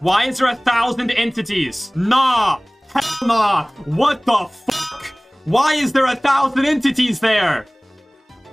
Why is there a thousand entities? Nah! Hell nah! What the fuck? Why is there a thousand entities there?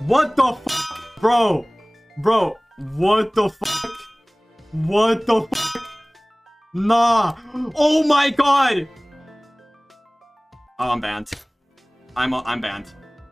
What the fuck? Bro. Bro. What the fuck? What the fuck? Nah. Oh my god! Oh, I'm banned. I'm, I'm banned.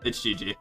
It's GG.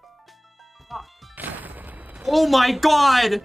Oh my god!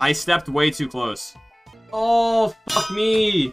I stepped way too close. Oh, fuck me.